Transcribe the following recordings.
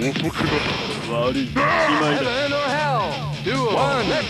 遅くな悪いしまいだ Heaven or hell. Duo. One. Let's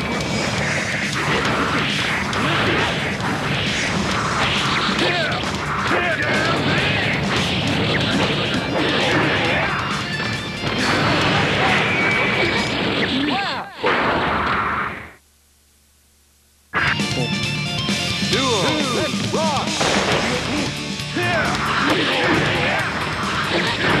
Rock.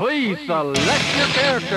'Please select your character.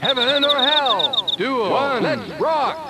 Heaven or hell? Duo. One. Let's rock.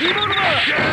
リボルバー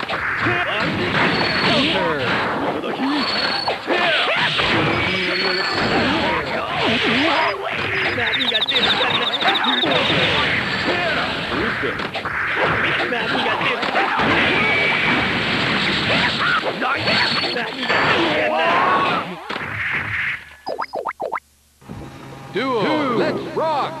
Duo. Two. Let's rock.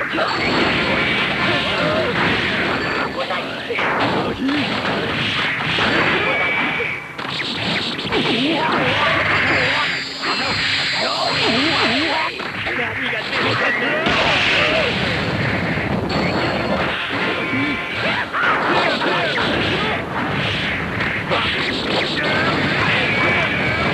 You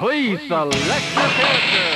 Please select your character.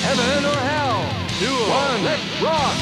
Heaven or hell? Duo. One. Let's rock.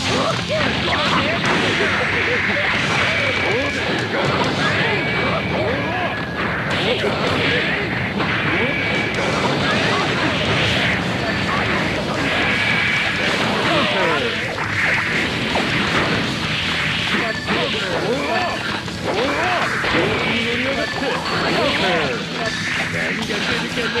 何が出るかね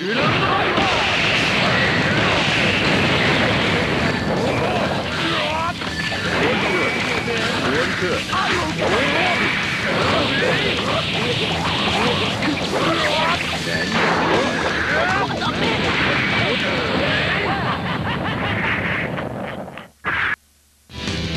裏の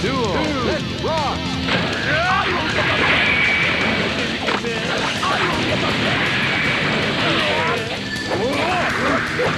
Duo, let's rock!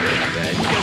That